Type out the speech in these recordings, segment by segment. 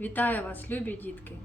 Вітаю вас, любі дітки!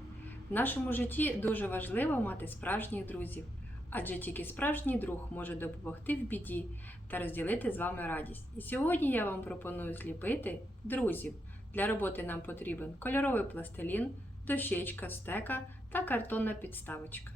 В нашому житті дуже важливо мати справжніх друзів, адже тільки справжній друг може допомогти в біді та розділити з вами радість. І сьогодні я вам пропоную зліпити друзів. Для роботи нам потрібен кольоровий пластилін, дощечка, стека та картонна підставочка.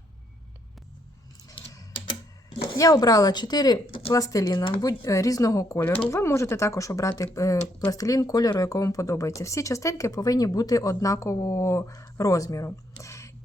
Я обрала 4 пластиліна е, різного кольору. Ви можете також обрати е, пластилін кольору, який вам подобається. Всі частинки повинні бути однакового розміру.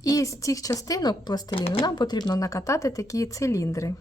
І з цих частинок пластиліну нам потрібно накатати такі циліндри.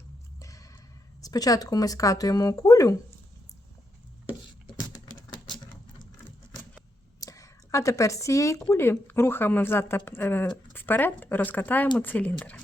Спочатку ми скатуємо кулю, а тепер з цієї кулі рухами взад та е, вперед розкатаємо циліндр.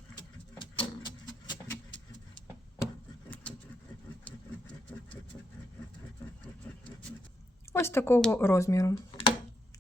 Ось такого розміру.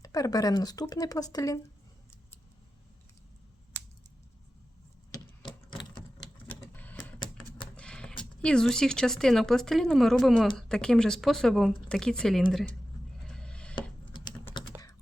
Тепер беремо наступний пластилін. І з усіх частинок пластиліну ми робимо таким же способом такі циліндри.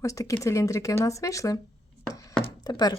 Ось такі циліндрики у нас вийшли. Тепер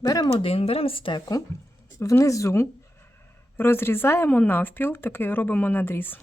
беремо один, беремо стеку, внизу розрізаємо навпіл, такий робимо надріз.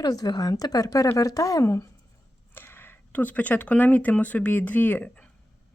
Роздвигаємо. Тепер перевертаємо. Тут спочатку намітимо собі дві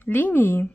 лінії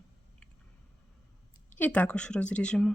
і також розріжемо.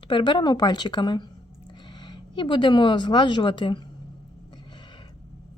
Тепер беремо пальчиками і будемо згладжувати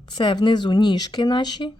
це внизу ніжки наші,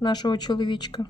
нашого чоловічка.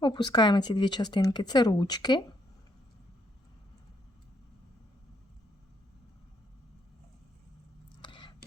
Опускаємо ці дві частинки. Це ручки.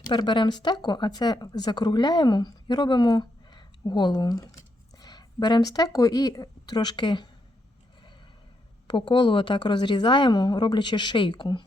Тепер беремо стеку, а це закругляємо і робимо голову. Беремо стеку і трошки по колу отак розрізаємо, роблячи шийку.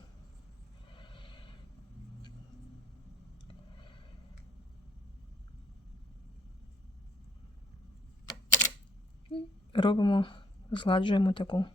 Робимо, згладжуємо таку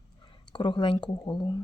кругленьку голову.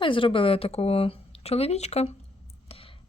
Ми зробили такого чоловічка,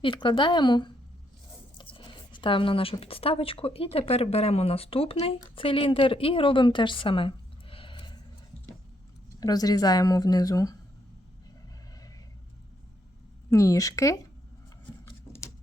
відкладаємо, ставимо на нашу підставочку і тепер беремо наступний циліндр і робимо те ж саме. Розрізаємо внизу ніжки,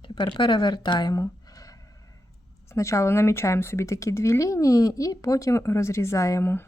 тепер перевертаємо. Спочатку намічаємо собі такі дві лінії і потім розрізаємо.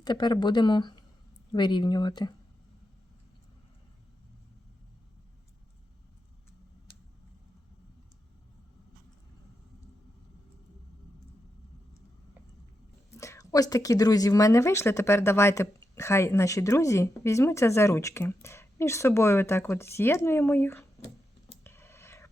І тепер будемо вирівнювати. Ось такі друзі в мене вийшли. Тепер давайте, хай наші друзі візьмуться за ручки. Між собою так от з'єднуємо їх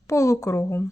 полукругом.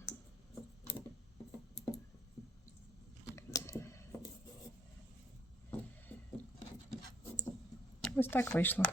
Ось так вийшло.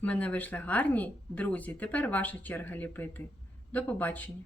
В мене вийшли гарні друзі. Тепер ваша черга ліпити. До побачення!